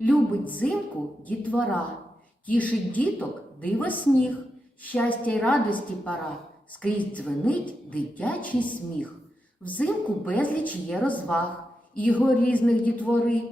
Любить зимку дітвора, тішить діток диво сніг, щастя й радості пора, скрізь дзвенить дитячий сміх. Взимку безліч є розваг, ігор різних дітвори.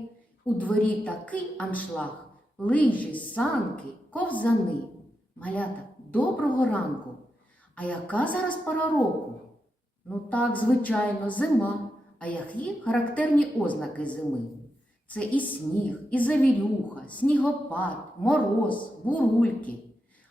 У дворі такий аншлаг, лижі, санки, ковзани. Малята, доброго ранку. А яка зараз пора року? Ну так, звичайно, зима. А які характерні ознаки зими? Це і сніг, і завірюха, снігопад, мороз, бурульки.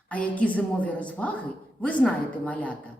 А які зимові розваги ви знаєте, малята?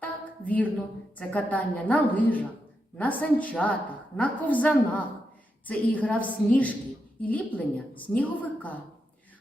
Так, вірно, це катання на лижах, на санчатах, на ковзанах. Це і гра в сніжки і ліплення сніговика.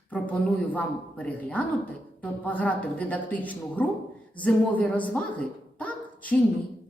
Пропоную вам переглянути та пограти в дидактичну гру зимові розваги так чи ні.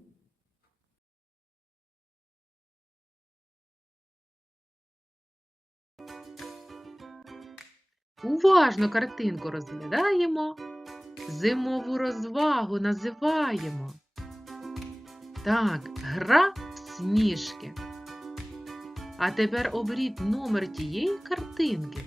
Уважно картинку розглядаємо, зимову розвагу називаємо. Так, гра в сніжки. А тепер оберіть номер тієї картинки,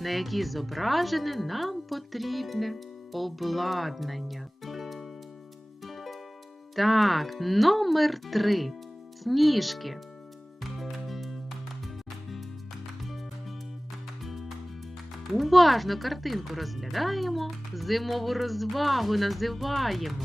на якій зображене нам потрібне обладнання. Так, номер три. Сніжки. Уважно картинку розглядаємо, зимову розвагу називаємо.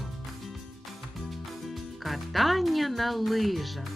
Катання на лижах.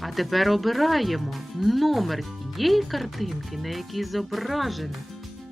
А тепер обираємо номер тієї картинки, на якій зображено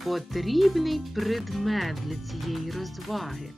потрібний предмет для цієї розваги.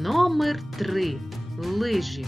Номер 3. Лижі.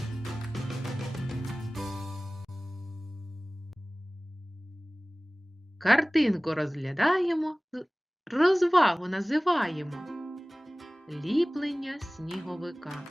Картинку розглядаємо, розвагу називаємо ліплення сніговика.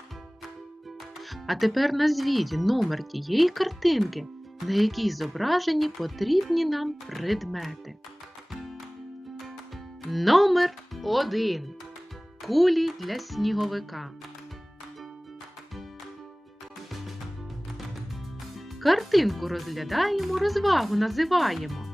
А тепер назвіть номер тієї картинки, на якій зображені потрібні нам предмети. Номер 1. Кулі для сніговика. Картинку розглядаємо, розвагу називаємо.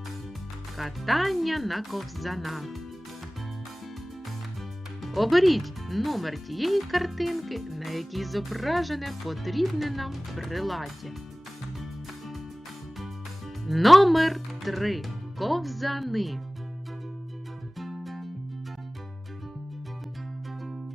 Катання на ковзанах. Оберіть номер тієї картинки, на якій зображене потрібне нам приладдя. Номер 3. Ковзани.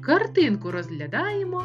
Картинку розглядаємо,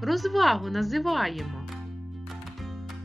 розвагу називаємо.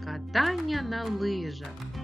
Катання на лижах.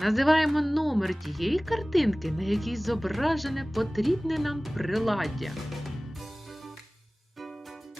Називаємо номер тієї картинки, на якій зображене потрібне нам приладдя.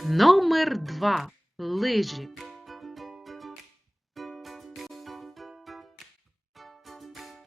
Номер 2. Лижі.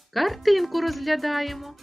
Картинку розглядаємо.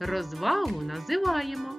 Розвагу називаємо.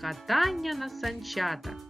Катання на санчатах.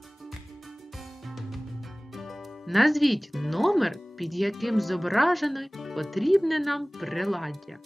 Назвіть номер, під яким зображено потрібне нам приладдя.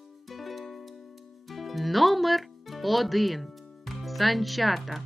Номер 1. Санчата.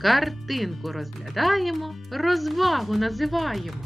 Картинку розглядаємо, розвагу називаємо.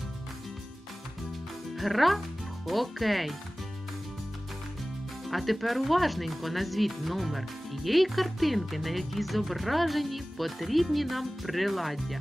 Гра в хокей. А тепер уважненько назвіть номер тієї картинки, на якій зображені потрібні нам приладдя.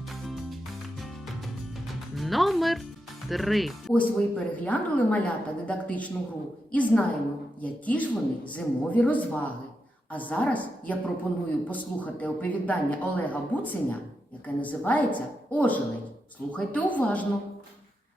Номер 3. Ось ви переглянули малята дидактичну гру і знаємо, які ж вони зимові розваги. А зараз я пропоную послухати оповідання Олега Буценя, яке називається Ожеледь. Слухайте уважно.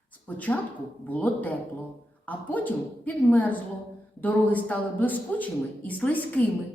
Спочатку було тепло, а потім підмерзло. Дороги стали блискучими і слизькими.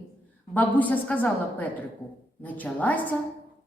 Бабуся сказала Петрику, почалася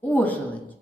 ожеледь.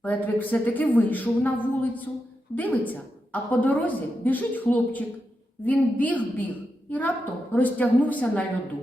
Петрик все-таки вийшов на вулицю, дивиться, а по дорозі біжить хлопчик. Він біг-біг і раптом розтягнувся на льоду.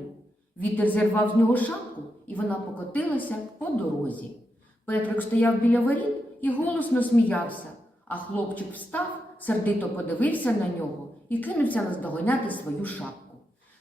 Вітер зірвав з нього шапку, і вона покотилася по дорозі. Петрик стояв біля воріт і голосно сміявся, а хлопчик встав, сердито подивився на нього і кинувся наздоганяти свою шапку.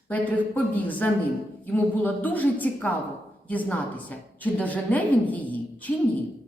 Петрик побіг за ним. Йому було дуже цікаво дізнатися, чи дожене він її, чи ні.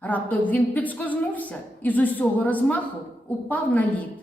Раптом він підскознувся і з усього розмаху упав на лід.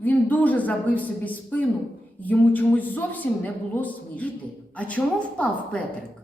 Він дуже забив собі спину, йому чомусь зовсім не було смішно. А чому впав Петрик?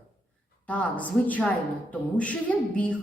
Так, звичайно, тому що він біг.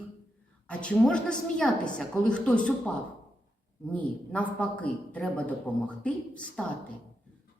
А чи можна сміятися, коли хтось упав? Ні, навпаки, треба допомогти встати.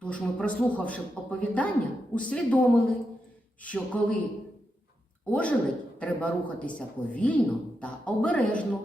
Тож ми, прослухавши оповідання, усвідомили, що коли ожеледь, треба рухатися повільно та обережно.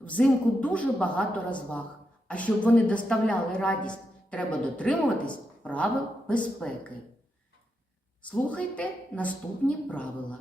Взимку дуже багато розваг, а щоб вони доставляли радість, треба дотримуватись правил безпеки. Слухайте наступні правила.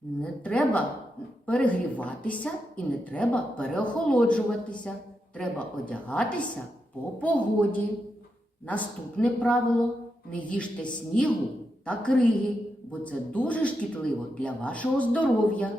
Не треба перегріватися і не треба переохолоджуватися. Треба одягатися по погоді. Наступне правило не їжте снігу та криги, бо це дуже шкідливо для вашого здоров'я.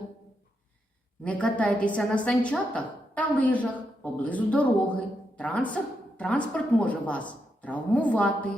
Не катайтеся на санчатах та лижах поблизу дороги. Транспорт, транспорт може вас травмувати.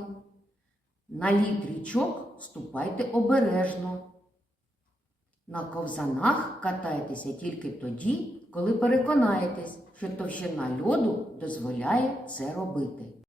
На лід річок ступайте обережно. На ковзанах катайтеся тільки тоді, коли переконаєтесь, що товщина льоду дозволяє це робити.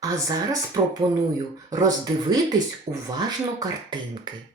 А зараз пропоную роздивитись уважно картинки.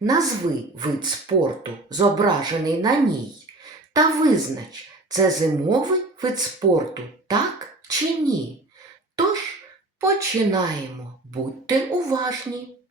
Назви вид спорту, зображений на ній, та визнач, це зимовий вид спорту, так чи ні. Тож починаємо. Будьте уважні.